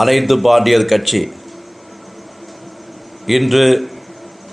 அனைத்து பாண்டியர் கட்சி. இன்று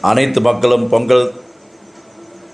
அனைத்து மக்களும் பொங்கல்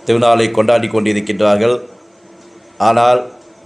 திருநாளை கொண்டாடி கொண்டிருக்கின்றார்கள். ஆனால்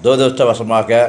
துரதிருஷ்டவசமாக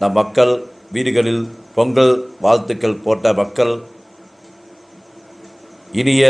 நம் மக்கள் வீடுகளில் பொங்கல் வாழ்த்துக்கள் போட்ட மக்கள் இனிய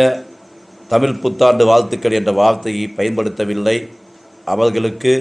தமிழ் புத்தாண்டு வாழ்த்துக்கள் என்ற வார்த்தையை பயன்படுத்தவில்லை. அவர்களுக்கு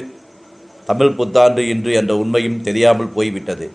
தமிழ் புத்தாண்டு இன்று என்ற உண்மையும் தெரியாமல் போய்விட்டது.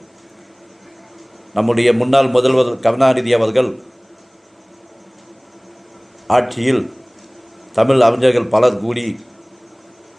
நம்முடைய முன்னாள் முதல்வர் கருணாநிதி அவர்கள் ஆட்சியில் தமிழ் அறிஞர்கள் பலர் கூடி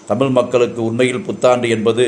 தமிழ் மக்களுக்கு உண்மையில் புத்தாண்டு என்பது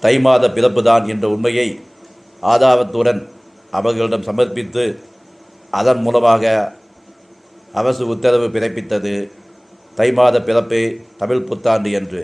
தை மாத பிறப்புதான் என்ற உண்மையை ஆதாரத்துடன் அவர்களிடம் சமர்ப்பித்து அதன் மூலமாக அரசு உத்தரவு பிறப்பித்தது. தை மாத பிறப்பே தமிழ் புத்தாண்டு என்று.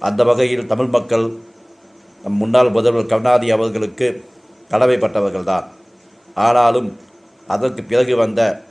அந்த வகையில் தமிழ் மக்கள் நம் முன்னாள் முதல்வர் கருணாநிதி அவர்களுக்கு கடமைப்பட்டவர்கள்தான் ஆனாலும் அதற்கு பிறகு வந்த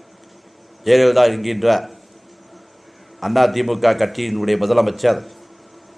ஜெயலலிதா என்கின்ற அண்ணா திமுக கட்சியினுடைய முதலமைச்சர்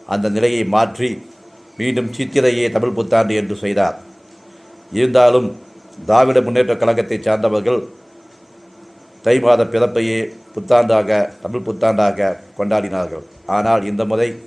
அந்த நிலையை மாற்றி மீண்டும் சித்திரையே தமிழ் புத்தாண்டு என்று செய்தார். இருந்தாலும் திராவிட முன்னேற்றக் கழகத்தைச் சார்ந்தவர்கள் தை மாத பிறப்பையே புத்தாண்டாக தமிழ் புத்தாண்டாக கொண்டாடினார்கள். ஆனால் இந்த முறை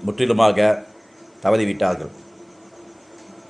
முற்றிலுமாக தவறிவிட்டார்கள்.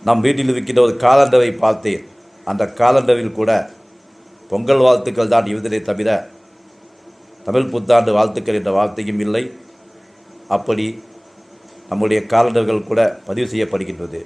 நம் வீட்டில் இருக்கின்ற ஒரு காலண்டரை பார்த்தேன். அந்த காலண்டரில் கூட பொங்கல் வாழ்த்துக்கள் தான் இருந்ததே தவிர தமிழ் புத்தாண்டு வாழ்த்துக்கள் என்ற வார்த்தையும் இல்லை. அப்படி நம்முடைய காலண்டர்கள் கூட பதிவு செய்யப்படுகின்றது.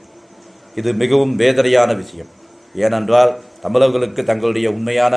இது மிகவும் வேதனையான விஷயம். ஏனென்றால் தமிழர்களுக்கு தங்களுடைய உண்மையான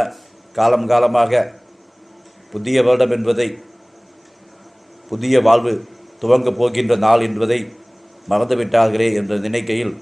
காலம் காலமாக புதிய வருடம் என்பதை புதிய வாழ்வு துவங்கப் போகின்ற நாள் என்பதை மறந்துவிட்டார்களே என்ற நினைக்கையில்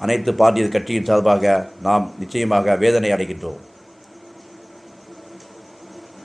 அனைத்து பாண்டிய கட்சியின் சார்பாக நாம் நிச்சயமாக வேதனை அடைகின்றோம்.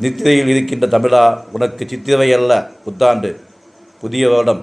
நித்திரையில் இருக்கின்ற தமிழா உனக்கு சித்திரை அல்ல புத்தாண்டு. புதிய வருடம்.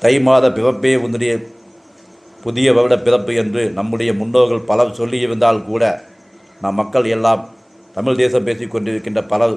தை மாத பிறப்பே உன்னுடைய புதிய வருட பிறப்பு என்று நம்முடைய முன்னோர்கள் பலர் சொல்லியிருந்தால் கூட நம் மக்கள் எல்லாம் தமிழ் தேசம் பேசிக் கொண்டிருக்கின்ற பலர்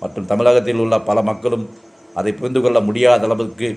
மற்றும் தமிழகத்தில் உள்ள பல மக்களும் அதை புரிந்து கொள்ள முடியாத அளவுக்கு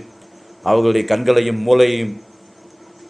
அவர்களுடைய கண்களையும் மூளையையும்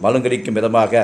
மலுங்கடிக்கும் விதமாக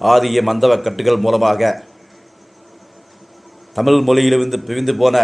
ஆரிய மந்தவ கட்டுகள் மூலமாக தமிழ் மொழியிலிருந்து பிரிந்து போன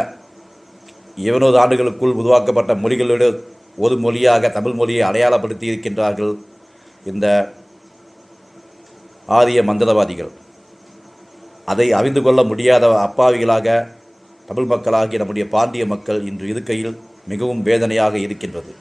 இருநூறு ஆண்டுகளுக்குள் உருவாக்கப்பட்ட மொழிகளோடு ஒரு மொழியாக தமிழ் மொழியை அடையாளப்படுத்தி இருக்கின்றார்கள் இந்த ஆரிய மந்திரவாதிகள் அதை அறிந்து கொள்ள முடியாத அப்பாவிகளாக தமிழ் மக்களாகிய நம்முடைய பாண்டிய மக்கள் இன்று இருக்கையில் மிகவும் வேதனையாக இருக்கின்றது.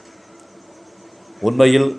உண்மையில்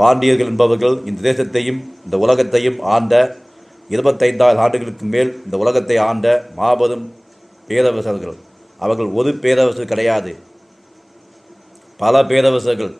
பாண்டியர்கள் என்பவர்கள் இந்த தேசத்தையும் இந்த உலகத்தையும் ஆண்ட இருபத்தைந்தாயிரம் ஆண்டுகளுக்கு மேல் இந்த உலகத்தை ஆண்ட மாபெரும் பேரரசர்கள். அவர்கள் ஒரு பேரரசர் கிடையாது. பல பேரரசர்கள்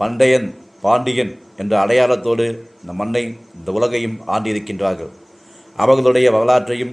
பண்டையன் பாண்டியன் என்ற அடையாளத்தோடு இந்த மண்ணை இந்த உலகையும் ஆண்டிருக்கின்றார்கள் அவர்களுடைய வரலாற்றையும்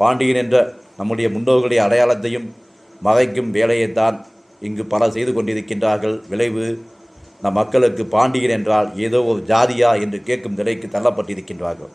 பாண்டியன் என்ற நம்முடைய முன்னோர்களுடைய அடையாளத்தையும் மறைக்கும் வேலையைத்தான் இங்கு பலர் செய்து கொண்டிருக்கின்றார்கள். விளைவு நம் மக்களுக்கு பாண்டியன் என்றால் ஏதோ ஒரு ஜாதியா என்று கேட்கும் நிலைக்கு தள்ளப்பட்டிருக்கின்றார்கள்.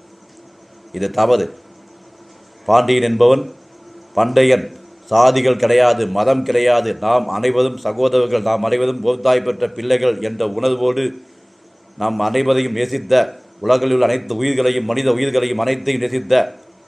இது தவறு. பாண்டியன் என்பவன் பண்டையன். சாதிகள் கிடையாது மதம் கிடையாது. நாம் அனைவரும் சகோதரர்கள் நாம் அனைவரும் போர்த்தாய் பெற்ற பிள்ளைகள் என்ற உணர்வோடு நாம் அனைவரையும் நேசித்த உலகில் உள்ள அனைத்து உயிர்களையும் மனித உயிர்களையும் அனைத்தையும் நேசித்த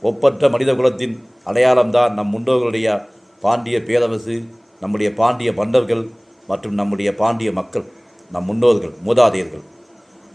ஒப்பற்ற மனித குலத்தின் அடையாளம்தான் நம் முன்னோர்களுடைய பாண்டிய பேரரசு நம்முடைய பாண்டிய மன்னர்கள் மற்றும் நம்முடைய பாண்டிய மக்கள். நம் முன்னோர்கள் மூதாதையர்கள்.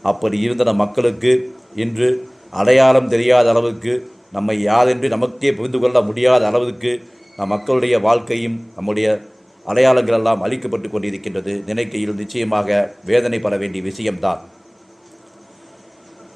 அப்படி இருந்த நம் மக்களுக்கு இன்று அடையாளம் தெரியாத அளவுக்கு நம்மை யாரென்று நமக்கே புரிந்து கொள்ள முடியாத அளவுக்கு நம் மக்களுடைய வாழ்க்கையும் நம்முடைய அடையாளங்கள் எல்லாம் அழிக்கப்பட்டு கொண்டிருக்கின்றது. நினைக்கையில் நிச்சயமாக வேதனை பெற வேண்டிய விஷயம்தான்.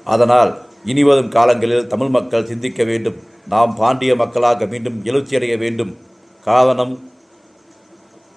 அதனால் இனிவரும் காலங்களில் தமிழ் மக்கள் சிந்திக்க வேண்டும். நாம் பாண்டிய மக்களாக மீண்டும் எழுச்சியடைய வேண்டும். காரணம்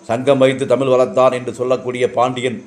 சங்கம் வைத்து தமிழ் வளர்த்தான் என்று சொல்லக்கூடிய பாண்டியன்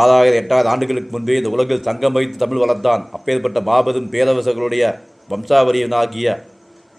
ஆறாயிரம் எட்டாயிரம் ஆண்டுகளுக்கு முன்பே இந்த உலகில் சங்கம் வைத்து தமிழ் வளர்த்தான். அப்பேற்பட்ட மாபெரும் பேரரசர்களுடைய வம்சாவரியனாகிய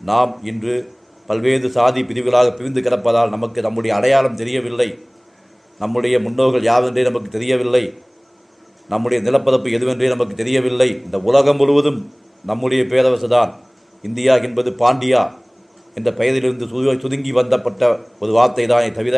நாம் இன்று பல்வேறு சாதி பிரிவுகளாக பிரிந்து கிடப்பதால் நமக்கு நம்முடைய அடையாளம் தெரியவில்லை. நம்முடைய முன்னோர்கள் யாவென்றே நமக்கு தெரியவில்லை. நம்முடைய நிலப்பரப்பு எதுவென்றே நமக்கு தெரியவில்லை. இந்த உலகம் முழுவதும் நம்முடைய பேரரசு தான் இந்தியா என்பது பாண்டியா என்ற பெயரிலிருந்து சுதுங்கி வந்தப்பட்ட ஒரு வார்த்தை தானே தவிர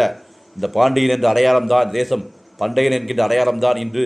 இந்த பாண்டியன் என்ற அடையாளம் தான் தேசம். பண்டையன் என்கின்ற அடையாளம்தான் இன்று